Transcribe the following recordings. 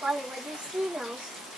falling with see females.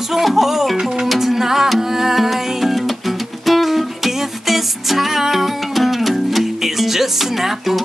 arms won't hold home tonight. If this town is just an apple.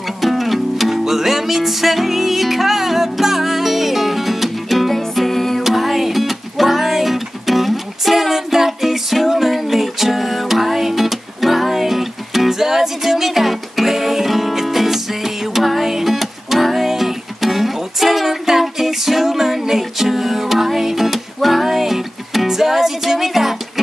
you do me that.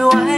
you